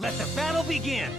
Let the battle begin!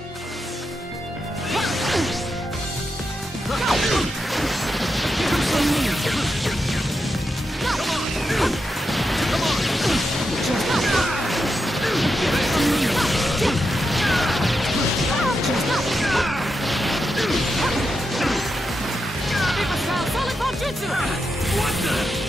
What the?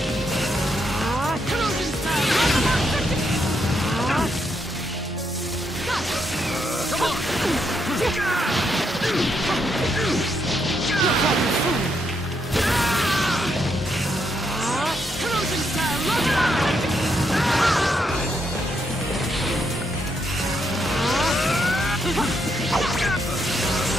It's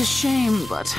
a shame, but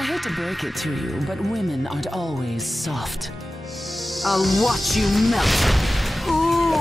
I hate to break it to you, but women aren't always soft. I'll watch you melt. Ooh.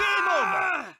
Game over!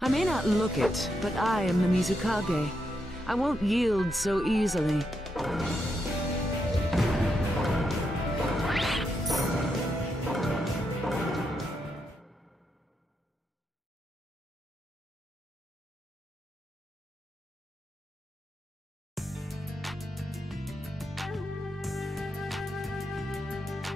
I may not look it, but I am the Mizukage. I won't yield so easily.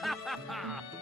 Inconceivable. I'm hot blooded.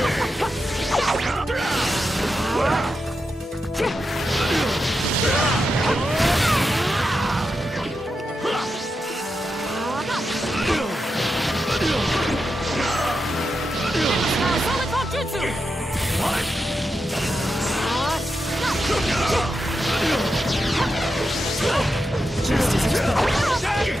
Just as expected.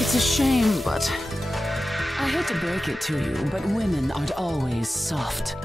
It's a shame, but I hate to break it to you, but women aren't always soft.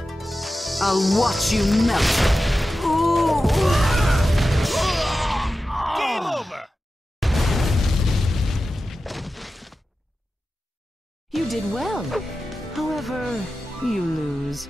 I'll watch you melt. Did well. However, you lose.